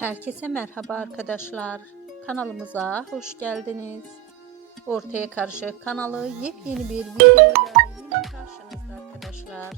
Herkese merhaba arkadaşlar. Kanalımıza hoş geldiniz. Ortaya Karışık kanalı yepyeni bir videoyla yine karşınızda arkadaşlar.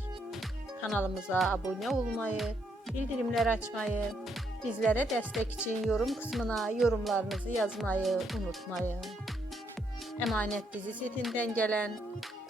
Kanalımıza abone olmayı, bildirimler açmayı, bizlere destek için yorum kısmına yorumlarınızı yazmayı unutmayın. Emanet dizi setinden gelen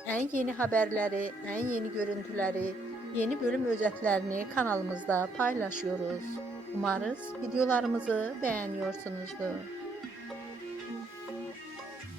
en yeni haberleri, en yeni görüntüleri, yeni bölüm özetlerini kanalımızda paylaşıyoruz. Umarız videolarımızı beğeniyorsunuzdur.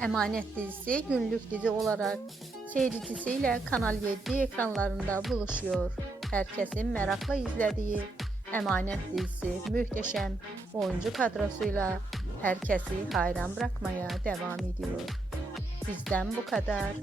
Emanet dizisi günlük dizi olarak seyircisiyle Kanal 7 ekranlarında buluşuyor. Herkesin merakla izlediği Emanet dizisi muhteşem oyuncu kadrosuyla herkesi hayran bırakmaya devam ediyor. Bizden bu kadar.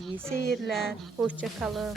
İyi seyirler. Hoşça kalın.